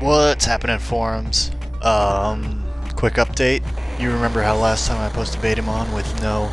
What's happening forums? Um, quick update. You remember how last time I posted Betamon with no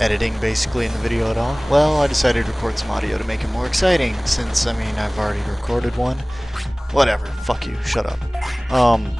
editing basically in the video at all? Well, I decided to record some audio to make it more exciting since, I mean, I've already recorded one. Whatever, fuck you, shut up. Um,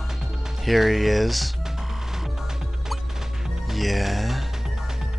here he is. Yeah.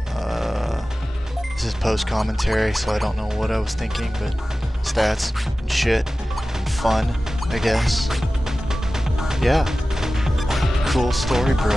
Uh, this is post commentary, so I don't know what I was thinking, but stats, and shit, and fun, I guess. Yeah. Cool story, bro.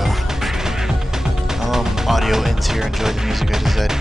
Um, audio ends here. Enjoy the music I just to